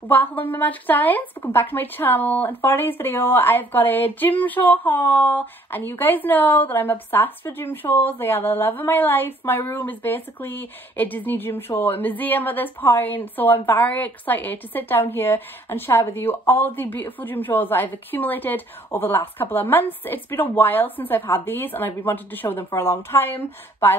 Well, hello my magic giants, welcome back to my channel and for today's video I've got a Jim Shore haul and you guys know that I'm obsessed with Jim Shores, they are the love of my life. My room is basically a Disney Jim Shore museum at this point so I'm very excited to sit down here and share with you all of the beautiful Jim Shores that I've accumulated over the last couple of months. It's been a while since I've had these and I've been wanting to show them for a long time but I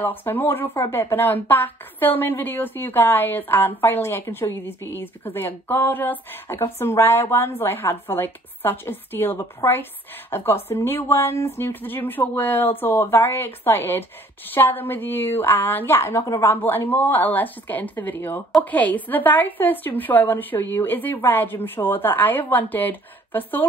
lost my mojo for a bit but now I'm back filming videos for you guys and finally I can show you these beauties because they are gorgeous I got some rare ones that I had for like such a steal of a price. I've got some new ones, new to the Jim Shore world, so very excited to share them with you. And yeah, I'm not going to ramble anymore. Let's just get into the video. Okay, so the very first Jim Shore I want to show you is a rare Jim Shore that I have wanted for so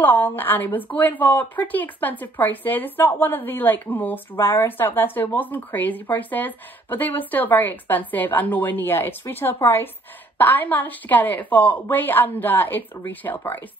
long and it was going for pretty expensive prices. It's not one of the like most rarest out there so it wasn't crazy prices but they were still very expensive and nowhere near its retail price but I managed to get it for way under its retail price.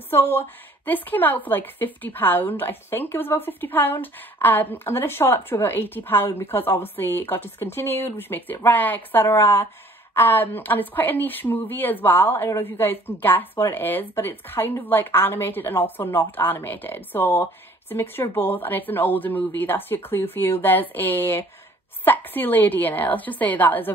So this came out for like £50, I think it was about £50, um, and then it shot up to about £80 because obviously it got discontinued, which makes it rare, etc. Um, and it's quite a niche movie as well. I don't know if you guys can guess what it is, but it's kind of like animated and also not animated. So it's a mixture of both and it's an older movie. That's your clue for you. There's a sexy lady in it. Let's just say that there's a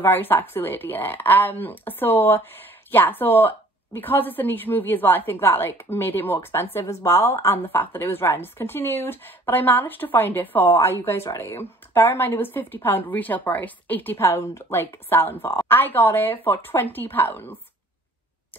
very sexy lady in it. Um, so yeah, so because it's a niche movie as well, I think that like made it more expensive as well. And the fact that it was rare and discontinued. But I managed to find it for, are you guys ready? Bear in mind it was £50 retail price, £80 like selling for. I got it for £20.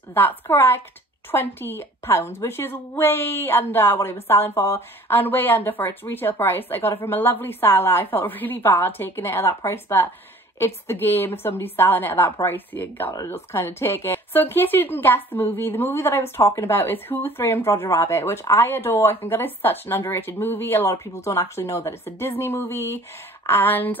That's correct. 20 pounds which is way under what it was selling for and way under for its retail price. I got it from a lovely seller. I felt really bad taking it at that price but it's the game. If somebody's selling it at that price you gotta just kind of take it so in case you didn't guess the movie the movie that i was talking about is who framed roger rabbit which i adore i think that is such an underrated movie a lot of people don't actually know that it's a disney movie and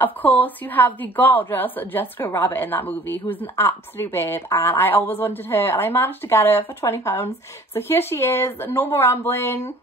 of course you have the gorgeous Jessica Rabbit in that movie who's an absolute babe and I always wanted her and I managed to get her for £20. So here she is, no more rambling.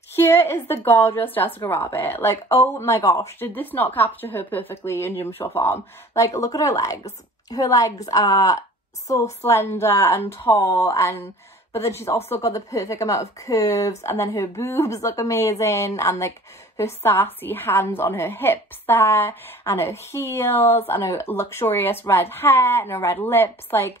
Here is the gorgeous Jessica Rabbit. Like, oh my gosh, did this not capture her perfectly in Jim Shore form? Like, look at her legs. Her legs are so slender and tall and but then she's also got the perfect amount of curves and then her boobs look amazing and like her sassy hands on her hips there and her heels and her luxurious red hair and her red lips. Like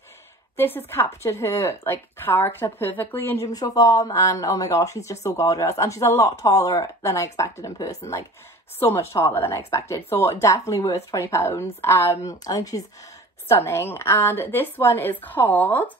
this has captured her like character perfectly in Jim Shore form and oh my gosh she's just so gorgeous. And she's a lot taller than I expected in person like so much taller than I expected. So definitely worth 20 pounds. Um I think she's stunning and this one is called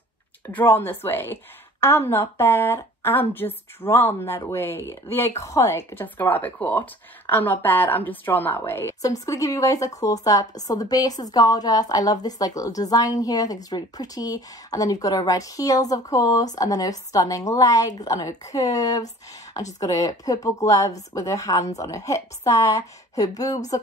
Drawn This Way I'm not bad, I'm just drawn that way. The iconic Jessica Rabbit quote, I'm not bad, I'm just drawn that way. So I'm just to give you guys a close-up. So the base is gorgeous. I love this like little design here. I think it's really pretty. And then you've got her red heels, of course, and then her stunning legs and her curves. And she's got her purple gloves with her hands on her hips there. Her boobs look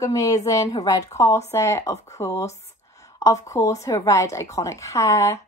amazing. Her red corset, of course. Of course, her red iconic hair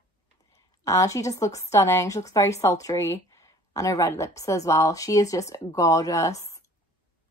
uh, she just looks stunning. She looks very sultry. And her red lips as well. She is just gorgeous.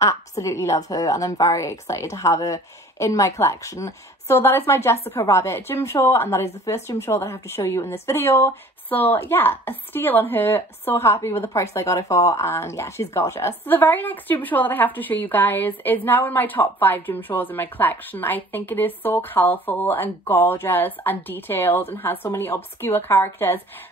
Absolutely love her. And I'm very excited to have her in my collection. So that is my Jessica Rabbit Jim Shore and that is the first Jim Shore that I have to show you in this video. So yeah, a steal on her. So happy with the price I got it for and yeah, she's gorgeous. So the very next Jim Shore that I have to show you guys is now in my top five Jim Shores in my collection. I think it is so colourful and gorgeous and detailed and has so many obscure characters.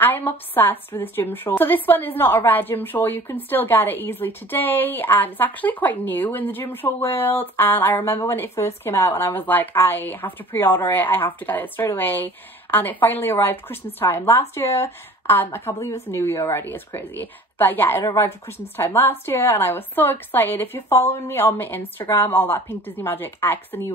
I am obsessed with this Jim Shore. So this one is not a rare Jim Shore. You can still get it easily today and it's actually quite new in the Jim Shore world and I remember when it first came out and I was like, I have to pre-order it, I have to get it straight away. And it finally arrived Christmas time last year. Um, I can't believe it's new year already, it's crazy. But yeah, it arrived at Christmas time last year and I was so excited. If you're following me on my Instagram, all that Pink Disney Magic X, then you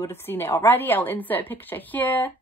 would have seen it already. I'll insert a picture here.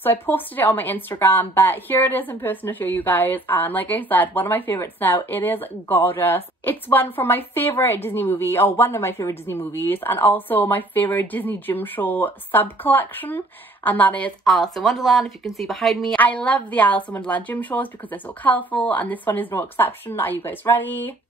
So I posted it on my Instagram, but here it is in person to show you guys. And like I said, one of my favorites now. It is gorgeous. It's one from my favorite Disney movie, or one of my favorite Disney movies, and also my favorite Disney Jim Shore sub collection. And that is Alice in Wonderland, if you can see behind me. I love the Alice in Wonderland Jim Shores because they're so colourful, and this one is no exception. Are you guys ready?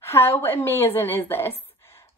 How amazing is this?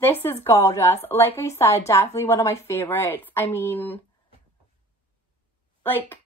This is gorgeous. Like I said, definitely one of my favourites. I mean, like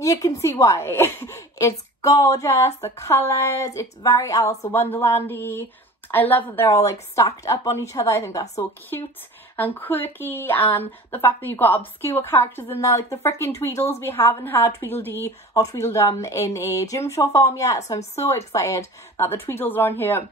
you can see why. it's gorgeous, the colours, it's very Alice in Wonderlandy. I love that they're all like stacked up on each other. I think that's so cute and quirky and the fact that you've got obscure characters in there like the freaking Tweedles. We haven't had Tweedledee or Tweedledum in a Jim Shore form yet so I'm so excited that the Tweedles are on here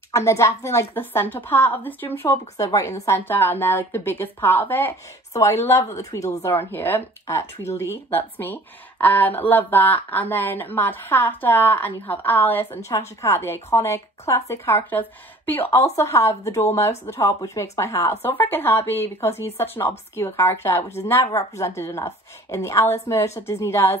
and they're definitely like the center part of this Jim Shore because they're right in the center and they're like the biggest part of it so I love that the Tweedles are on here. Uh, Tweedledee that's me. Um love that. And then Mad Hatter and you have Alice and Cheshire Cat the iconic classic characters. But you also have the Dormouse at the top which makes my heart so freaking happy because he's such an obscure character which is never represented enough in the Alice merch that Disney does.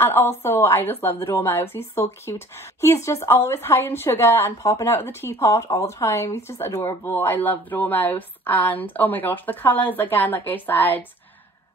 And also I just love the Dormouse. He's so cute. He's just always high in sugar and popping out of the teapot all the time. He's just adorable. I love the Dormouse. And oh my gosh the colours again like I said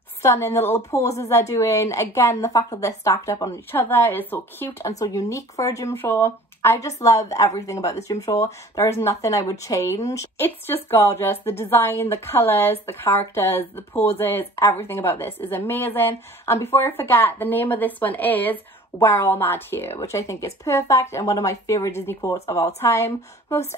stunning the little poses they're doing. Again, the fact that they're stacked up on each other is so cute and so unique for a Jim Shore. I just love everything about this Jim Shore. There is nothing I would change. It's just gorgeous. The design, the colours, the characters, the poses, everything about this is amazing. And before I forget, the name of this one is We're All Mad Here, which I think is perfect and one of my favourite Disney quotes of all time. Most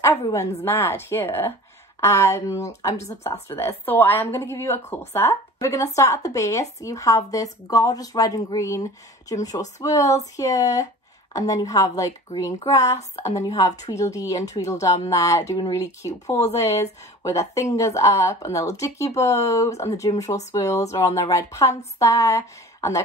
everyone's mad here. Um, I'm just obsessed with this. So I am going to give you a close-up. We're going to start at the base. You have this gorgeous red and green Jim Shore swirls here. And then you have like green grass and then you have Tweedledee and Tweedledum there doing really cute poses with their fingers up and their little dicky bows and the Jim Shore swirls are on their red pants there and their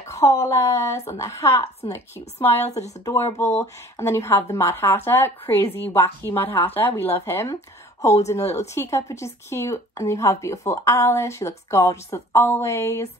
collars and their hats and their cute smiles are just adorable. And then you have the Mad Hatter, crazy wacky Mad Hatter, we love him holding a little teacup, which is cute. And you have beautiful Alice. She looks gorgeous as always.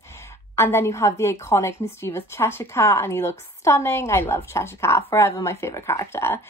And then you have the iconic mischievous Cheshire Cat and he looks stunning. I love Cheshire Cat, forever my favourite character.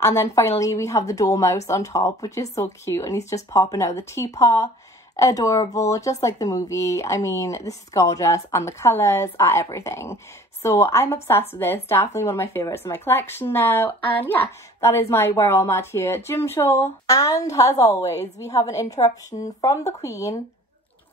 And then finally we have the Dormouse on top, which is so cute. And he's just popping out of the teapot adorable, just like the movie. I mean, this is gorgeous and the colours are everything. So I'm obsessed with this, definitely one of my favourites in my collection now. And yeah, that is my We're All Mad Here Jim Shore. And as always, we have an interruption from the Queen.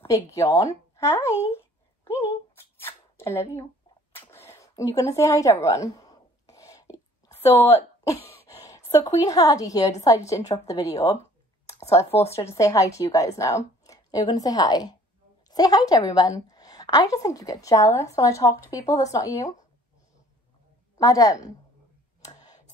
Big yawn. Hi, Queenie. I love you. You're going to say hi to everyone. So, so Queen Hardy here decided to interrupt the video. So I forced her to say hi to you guys now. You're going to say hi. Say hi to everyone. I just think you get jealous when I talk to people that's not you. Madam.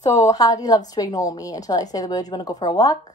So Hardy loves to ignore me until I say the word, you want to go for a walk?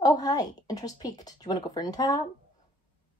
Oh, hi. Interest peaked. Do you want to go for an tap?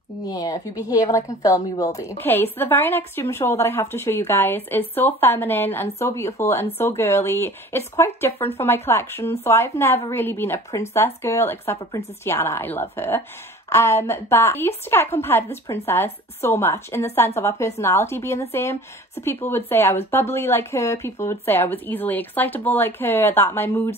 Yeah, if you behave and I can film, you will be. Okay, so the very next Jim Shore that I have to show you guys is so feminine and so beautiful and so girly. It's quite different from my collection, so I've never really been a princess girl except for Princess Tiana. I love her. Um, but I used to get compared to this princess so much in the sense of our personality being the same. So people would say I was bubbly like her, people would say I was easily excitable like her, that my mood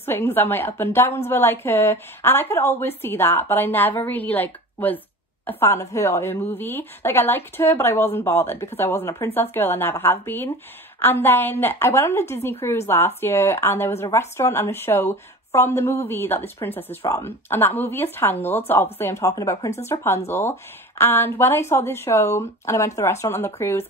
swings and my up and downs were like her. And I could always see that, but I never really like was a fan of her or her movie. Like I liked her, but I wasn't bothered because I wasn't a princess girl. I never have been. And then I went on a Disney cruise last year and there was a restaurant and a show from the movie that this princess is from. And that movie is Tangled, so obviously I'm talking about Princess Rapunzel. And when I saw this show and I went to the restaurant on the cruise,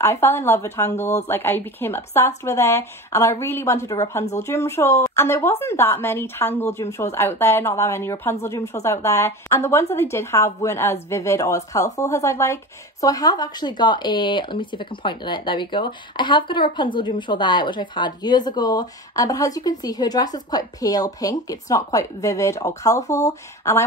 I fell in love with Tangled. Like I became obsessed with it and I really wanted a Rapunzel Jim Shore. And there wasn't that many Tangled Jim Shores out there, not that many Rapunzel Jim Shores out there. And the ones that they did have weren't as vivid or as colourful as I'd like. So I have actually got a, let me see if I can point at it. There we go. I have got a Rapunzel Jim Shore there, which I've had years ago. Um, but as you can see, her dress is quite pale pink. It's not quite vivid or colourful. And I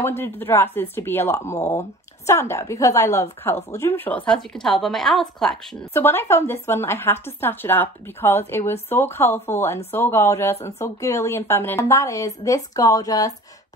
wanted the dresses to be a lot more standout because I love colourful Jim Shores, as you can tell by my Alice collection. So when I found this one, I had to snatch it up because it was so colourful and so gorgeous and so girly and feminine. And that is this gorgeous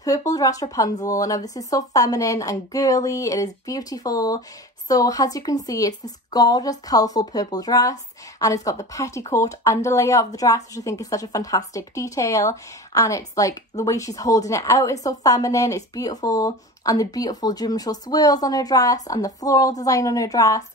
purple dress Rapunzel. Now this is so feminine and girly, it is beautiful. So as you can see, it's this gorgeous, colourful purple dress and it's got the petticoat underlayer of the dress, which I think is such a fantastic detail. And it's like the way she's holding it out is so feminine, it's beautiful. And the beautiful Jim Shore swirls on her dress and the floral design on her dress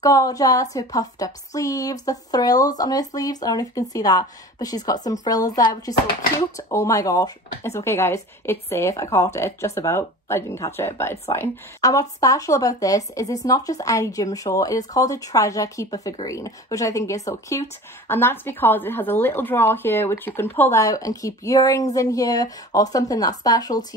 gorgeous, her puffed up sleeves, the thrills on her sleeves. I don't know if you can see that, but she's got some frills there, which is so cute. Oh my gosh. It's okay, guys. It's safe. I caught it, just about. I didn't catch it, but it's fine. And what's special about this is it's not just any Jim Shore, it is called a treasure keeper figurine, which I think is so cute. And that's because it has a little drawer here, which you can pull out and keep earrings in here or something that's special to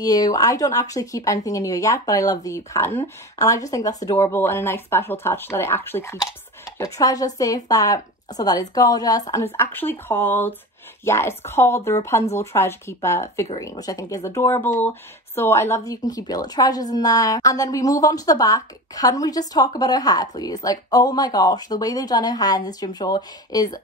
you. I don't actually keep anything in here yet, but I love that you can. And I just think that's adorable and a nice special touch that it actually keeps your treasure safe there. So that is gorgeous. And it's actually called yeah, it's called the Rapunzel Treasure Keeper figurine, which I think is adorable. So I love that you can keep your little treasures in there. And then we move on to the back. Can we just talk about her hair, please? Like, oh my gosh, the way they've done her hair in this Jim Shore is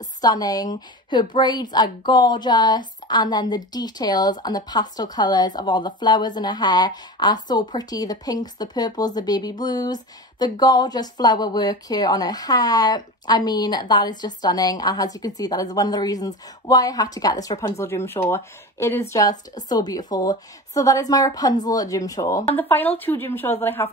stunning. Her braids are gorgeous. And then the details and the pastel colours of all the flowers in her hair are so pretty. The pinks, the purples, the baby blues, the gorgeous flower work here on her hair. I mean, that is just stunning. And as you can see, that is one of the reasons why I had to get this Rapunzel Jim Jim Shore. It is just so beautiful. So that is my Rapunzel Jim Jim Shore. And the final two Jim Jim Shores that I have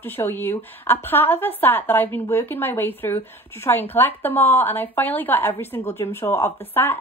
to show you are part of a set that I've been working my way through to try and collect them all. And I finally got every single Jim Jim Shore of the set.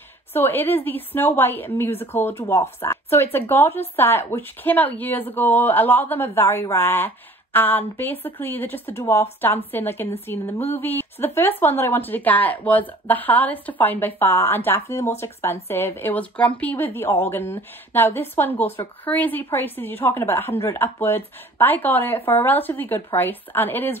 So it is the Snow White musical dwarf set. So it's a gorgeous set which came out years ago. A lot of them are very rare and basically they're just the dwarfs dancing like in the scene in the movie. So the first one that I wanted to get was the hardest to find by far and definitely the most expensive. It was Grumpy with the organ. Now this one goes for crazy prices, you're talking about 100 upwards, but I got it for a relatively good price and it is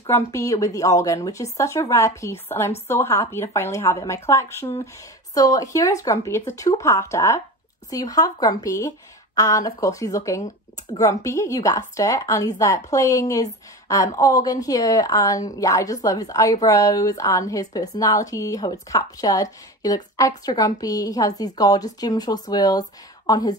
Grumpy with the organ, which is such a rare piece and I'm so happy to finally have it in my collection. So here is Grumpy. It's a two-parter. So you have Grumpy and of course he's looking grumpy, you guessed it. And he's there playing his um, organ here and yeah, I just love his eyebrows and his personality, how it's captured. He looks extra grumpy. He has these gorgeous Jim Jim Shore swirls on his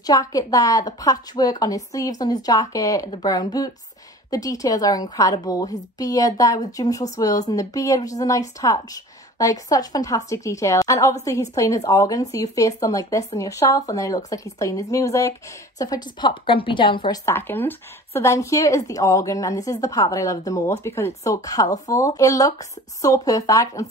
jacket there, the patchwork on his sleeves on his jacket, the brown boots. The details are incredible. His beard there with Jim Jim Shore swirls in the beard, which is a nice touch. Like such fantastic detail. And obviously he's playing his organ. So you face them like this on your shelf and then it looks like he's playing his music. So if I just pop Grumpy down for a second. So then here is the organ and this is the part that I love the most because it's so colourful. It looks so perfect and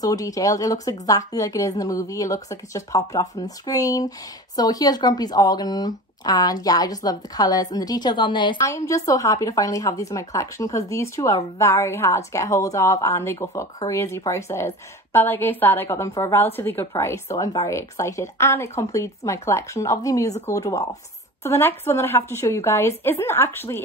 so detailed. It looks exactly like it is in the movie. It looks like it's just popped off from the screen. So here's Grumpy's organ and yeah i just love the colors and the details on this i am just so happy to finally have these in my collection because these two are very hard to get hold of and they go for crazy prices but like i said i got them for a relatively good price so i'm very excited and it completes my collection of the musical dwarfs so the next one that I have to show you guys isn't actually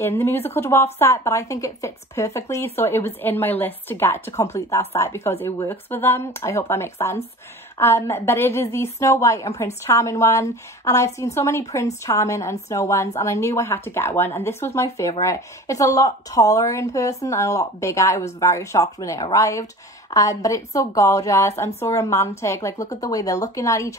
in the musical dwarf set, but I think it fits perfectly. So it was in my list to get to complete that set because it works with them. I hope that makes sense. Um, but it is the Snow White and Prince Charming one. And I've seen so many Prince Charming and Snow ones and I knew I had to get one. And this was my favourite. It's a lot taller in person and a lot bigger. I was very shocked when it arrived. Um, but it's so gorgeous and so romantic. Like, look at the way they're looking at each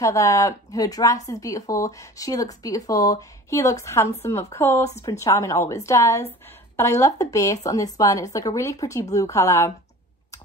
other. Her dress is beautiful. She looks beautiful. He looks handsome, of course, as Prince Charming always does. But I love the base on this one. It's like a really pretty blue colour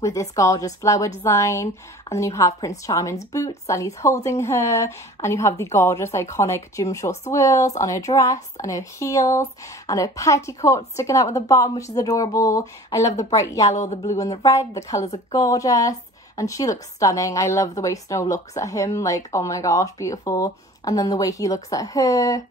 with this gorgeous flower design. And then you have Prince Charming's boots and he's holding her. And you have the gorgeous iconic Jim Shore swirls on her dress and her heels and her petticoat sticking out at the bottom, which is adorable. I love the bright yellow, the blue and the red. The colours are gorgeous. And she looks stunning. I love the way Snow looks at him. Like, oh my gosh, beautiful. And then the way he looks at her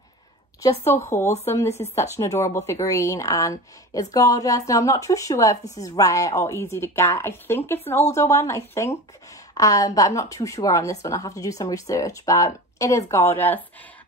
just so wholesome. This is such an adorable figurine and it's gorgeous. Now, I'm not too sure if this is rare or easy to get. I think it's an older one, I think. Um, but I'm not too sure on this one. I'll have to do some research, but it is gorgeous.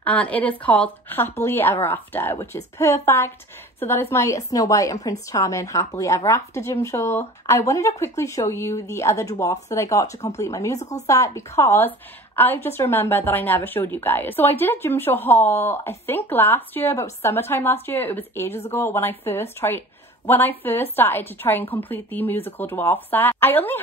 And it is called Happily Ever After, which is perfect. So that is my Snow White and Prince Charming Happily Ever After Jim Shore. I wanted to quickly show you the other dwarfs that I got to complete my musical set because I just remembered that I never showed you guys. So I did a Jim Shore haul, I think last year, about summertime last year. It was ages ago when I first tried when I first started to try and complete the musical dwarf set. I only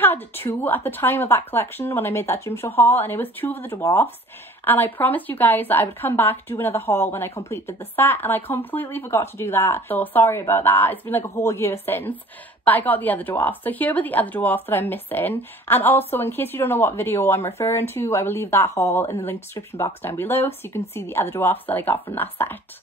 had two at the time of that collection when I made that Jim Shore haul and it was two of the dwarfs and I promised you guys that I would come back do another haul when I completed the set and I completely forgot to do that so sorry about that it's been like a whole year since but I got the other dwarfs so here were the other dwarfs that I'm missing and also in case you don't know what video I'm referring to I will leave that haul in the link description box down below so you can see the other dwarfs that I got from that set.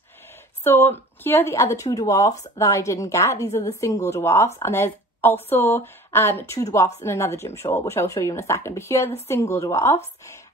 So here are the other two dwarfs that I didn't get. These are the single dwarfs and there's also um, two dwarfs in another Jim Shore, which I'll show you in a second. But here are the single dwarfs.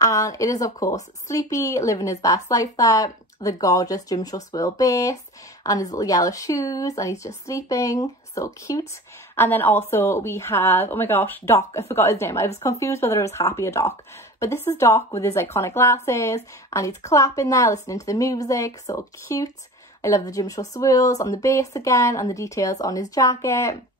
And it is, of course, Sleepy, living his best life there. the gorgeous Jim Shore swirl base and his little yellow shoes and he's just sleeping. So cute. And then also we have, oh my gosh, Doc. I forgot his name. I was confused whether it was Happy or Doc. But this is Doc with his iconic glasses and he's clapping there, listening to the music. So cute. I love the Shore swirls on the base again and the details on his jacket.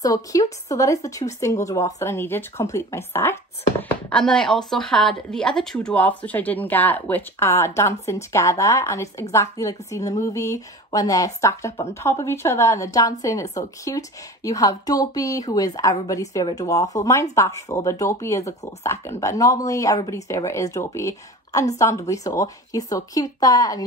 So cute. So that is the two single dwarfs that I needed to complete my set. And then I also had the other two dwarfs, which I didn't get, which are dancing together. And it's exactly like the scene in the movie when they're stacked up on top of each other and they're dancing. It's so cute. You have Dopey, who is everybody's favourite dwarf. Well, mine's Bashful, but Dopey is a close second. But normally everybody's favourite is Dopey understandably so. He's so cute there and he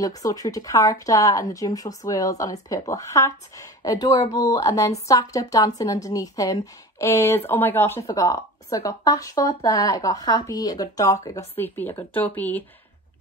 looks so true to character and the Jim Shore swirls on his purple hat. Adorable. And then stacked up dancing underneath him is, oh my gosh, I forgot. So I got Bashful up there, I got Happy, I got Doc, I got Sleepy, I got Dopey,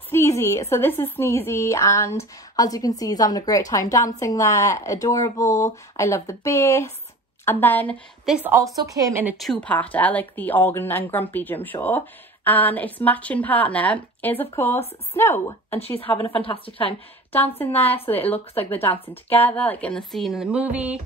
Sneezy. So this is Sneezy and as you can see he's having a great time dancing there. Adorable. I love the bass. And then this also came in a two-parter like the Organ and Grumpy Jim Shore and its matching partner is of course Snow and she's having a fantastic time dancing there so it looks like they're dancing together like in the scene in the movie.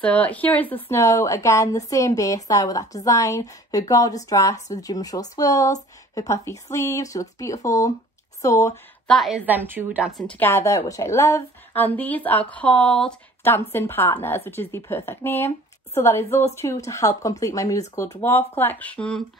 So here is the Snow, again the same base there with that design, her gorgeous dress with Jim Shore swirls, her puffy sleeves, she looks beautiful. So that is them two dancing together which I love and these are called Dancing Partners which is the perfect name. So that is those two to help complete my musical dwarf collection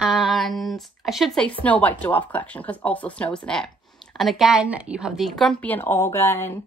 and I should say Snow White Dwarf collection because also Snow's in it. And again, you have the Grumpy and Organ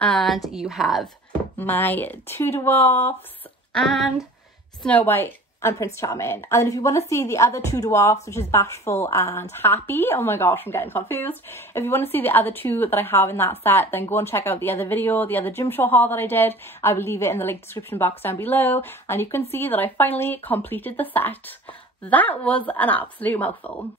and you have my two dwarfs and Snow White and Prince Charming. And then if you want to see the other two dwarfs, which is Bashful and Happy, oh my gosh, I'm getting confused. If you want to see the other two that I have in that set, then go and check out the other video, the other Shore haul that I did. I will leave it in the link description box down below. And you can see that I finally completed the set that was an absolute mouthful.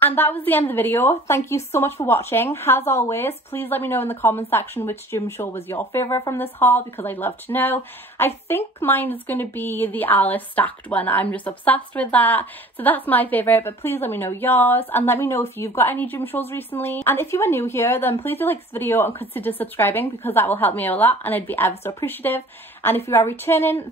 And that was the end of the video. Thank you so much for watching. As always, please let me know in the comment section which Jim Shore was your favourite from this haul because I'd love to know. I think mine is going to be the Alice stacked one. I'm just obsessed with that. So that's my favourite, but please let me know yours and let me know if you've got any Jim Shores recently. And if you are new here, then please do like this video and consider subscribing because that will help me a lot and I'd be ever so appreciative. And if you are returning,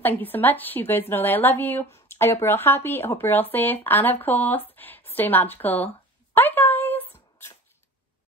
thank you so much. You guys know that I love you. I hope you're all happy, I hope you're all safe, and of course, stay magical. Bye guys!